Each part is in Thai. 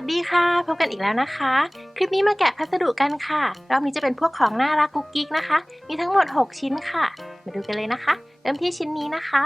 วัสดีค่ะ พบกันอีกแล้วนะคะ คลิปนี้มาแกะพัสดุกันค่ะ รอบนี้จะเป็นพวกของน่ารักกุ๊กกิ๊กนะคะ มีทั้งหมด 6 ชิ้นค่ะ มาดูกันเลยนะคะ เริ่มที่ชิ้นนี้นะคะ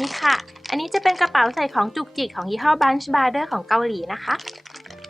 นี่ค่ะ อันนี้จะเป็นกระเป๋าใส่ของจุกจิกของยี่ห้อ Bunch b a r d e r ของเกาหลีนะคะ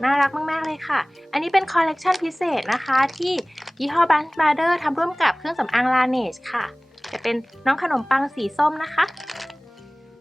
น่ารักมาก ๆ เลยค่ะ อันนี้เป็นคอลเลกชันพิเศษนะคะ ที่ยี่ห้อ Bunch b a r d e r ทำร่วมกับเครื่องสำอาง Laneige ค่ะ จะเป็นน้องขนมปังสีส้มนะคะ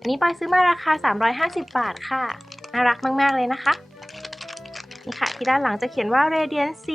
อันนี้ปอยซื้อมาราคา 350 บาทค่ะ น่ารักมาก ๆ เลยนะคะ นี่ค่ะ ที่ด้านหลังจะเขียนว่า Radiant C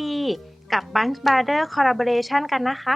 กับ Bunch b a r d e r Collaboration กันนะคะ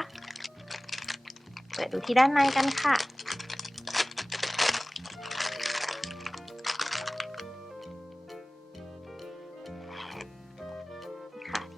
เปิดดูที่ด้านในกันค่ะ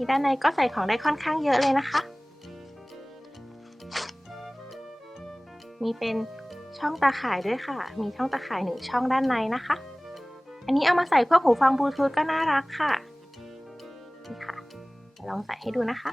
ที่ด้านในก็ใส่ของได้ค่อนข้างเยอะเลยนะคะ มีเป็นช่องตาข่ายด้วยค่ะ มีช่องตาข่ายหนึ่งช่องด้านในนะคะ อันนี้เอามาใส่พวกหูฟังบลูทูธก็น่ารักค่ะนี่ค่ะ ลองใส่ให้ดูนะคะ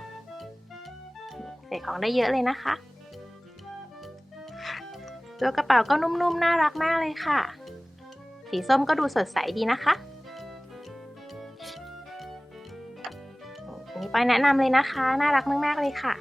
ใส่ของได้เยอะเลยนะคะ ตัวกระเป๋าก็นุ่มๆ น่ารักมากเลยค่ะ สีส้มก็ดูสดใสดีนะคะ นี้ปอยแนะนำเลยนะคะ น่ารักมากๆเลยค่ะ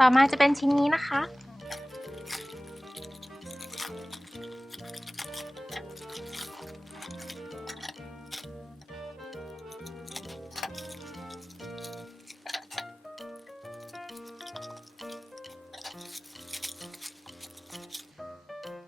ต่อมาจะเป็นชิ้นนี้นะคะ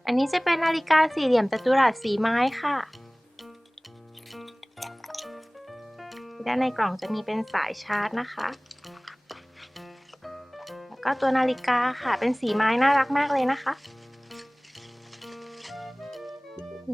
อันนี้จะเป็นนาฬิกาสี่เหลี่ยมจัตุรัสสีไม้ค่ะ ด้านในกล่องจะมีเป็นสายชาร์จนะคะ แล้วก็ตัวนาฬิกาค่ะ เป็นสีไม้น่ารักมากเลยนะคะ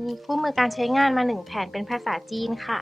มีคู่มือการใช้งานมาหนึ่งแผ่นเป็นภาษาจีนค่ะ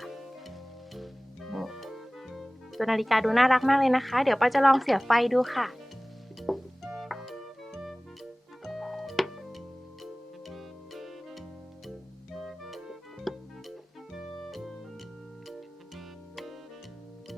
ตัวนาฬิกาดูน่ารักมากเลยนะคะ เดี๋ยวปาจะลองเสียบไฟดูค่ะ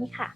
นี่ค่ะ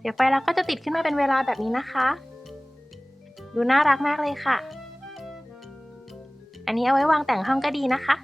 เดี๋ยวไฟเราก็จะติดขึ้นมาเป็นเวลาแบบนี้นะคะ ดูน่ารักมากเลยค่ะ อันนี้เอาไว้วางแต่งห้องก็ดีนะคะ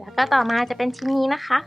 แล้วก็ต่อมาจะเป็นชิ้นนี้นะคะ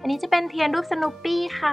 อันนี้จะเป็นเทียนรูปสนุปปี้ค่ะ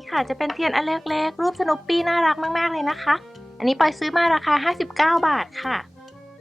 นี่ค่ะจะเป็นเทียนอันเล็กๆรูปสนุปปี้น่ารักมาก ๆ เลยนะคะ อันนี้ปอยซื้อมาราคา 59 บาทค่ะ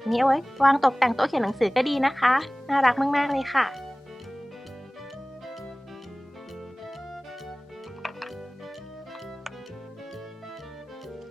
อันนี้เอาไว้วางตกแต่งโต๊ะเขียนหนังสือก็ดีนะคะ น่ารักมาก ๆ เลยค่ะ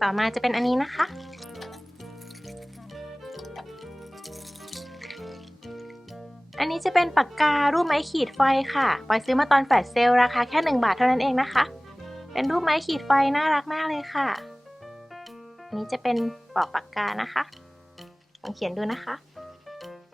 ต่อมาจะเป็นอันนี้นะคะอันนี้จะเป็นปากการูปไม้ขีดไฟค่ะปอยซื้อมาตอนแฟลชเซลราคาแค่ 1 บาทเท่านั้นเองนะคะ เป็นรูปไม้ขีดไฟน่ารักมากเลยค่ะนี้จะเป็นปอกปากกานะคะลองเขียนดูนะคะ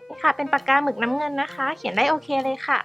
นี่ค่ะเป็นปากกาหมึกน้ำเงินนะคะ เขียนได้โอเคเลยค่ะ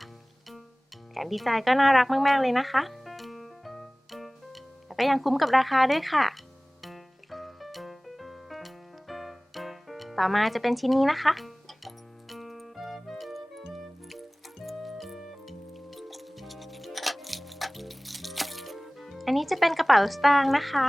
แถมดีไซน์ก็น่ารักมาก ๆ เลยนะคะแล้วก็ยังคุ้มกับราคาด้วยค่ะ ต่อมาจะเป็นชิ้นนี้นะคะ อันนี้จะเป็นกระเป๋าสตางค์นะคะ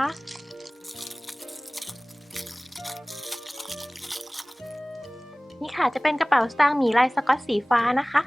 นี่ค่ะจะเป็นกระเป๋าสตางค์หมีลายสกอตสีฟ้านะคะ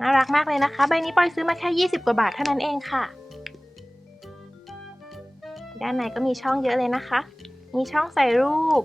น่ารักมากเลยนะคะ ใบนี้ปอยซื้อมาแค่ 20 กว่าบาทเท่านั้นเองค่ะ ด้านในก็มีช่องเยอะเลยนะคะ มีช่องใส่รูป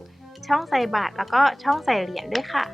ช่องใส่บาทแล้วก็ช่องใส่เหรียญด้วยค่ะ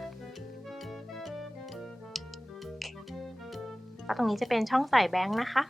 ก็ตรงนี้จะเป็นช่องใส่แบงค์นะคะ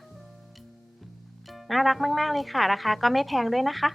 น่ารักมากๆเลยค่ะ ราคาก็ไม่แพงด้วยนะคะ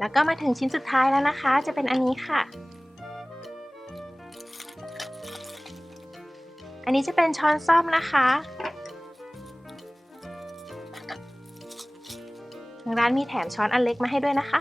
แล้วก็มาถึงชิ้นสุดท้ายแล้วนะคะ จะเป็นอันนี้ค่ะอันนี้จะเป็นช้อนซ่อมนะคะทางร้านมีแถมช้อนอันเล็กมาให้ด้วยนะคะ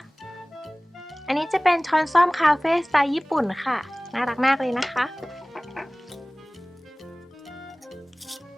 อันนี้จะเป็นช้อนซ่อมคาเฟ่สไตล์ญี่ปุ่นค่ะ น่ารักมากเลยนะคะ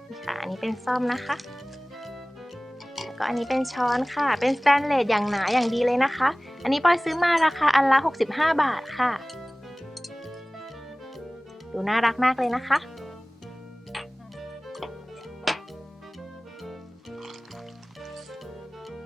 นี่ค่ะอันนี้เป็นซ่อมนะคะแล้วก็อันนี้เป็นช้อนค่ะ เป็นสแตนเลสอย่างหนาอย่างดีเลยนะคะ อันนี้ปอยซื้อมาราคาอันละ 65 บาทค่ะ ดูน่ารักมากเลยนะคะ